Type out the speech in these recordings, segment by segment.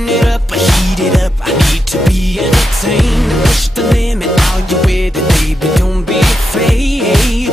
turn it up, heat it up. I need to be entertained. Push the limit, are you with it, baby. Don't be afraid.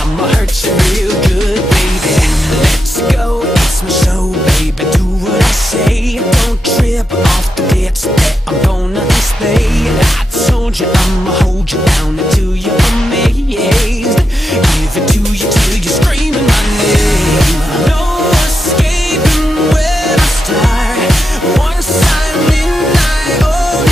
I'ma hurt you real good, baby. Let's go, it's my show, baby. Do what I say. Don't trip off the bits that I'm gonna display. I told you I'ma hold you down.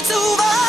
it's over.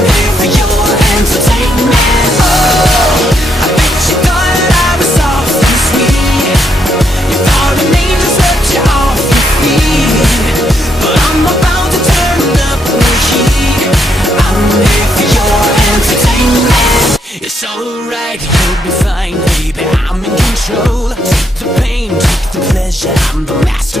I'm the master